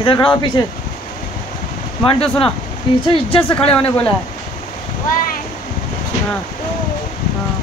इधर खड़ा हो पीछे। वन टू सुना। पीछे इज़्ज़त से खड़े होने बोला है। हाँ। हाँ।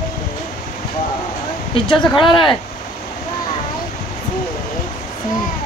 इज़्ज़त से खड़ा रहा five,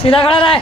सीधा खड़ा रहे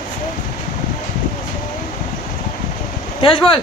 thirty-seven, तेज बोल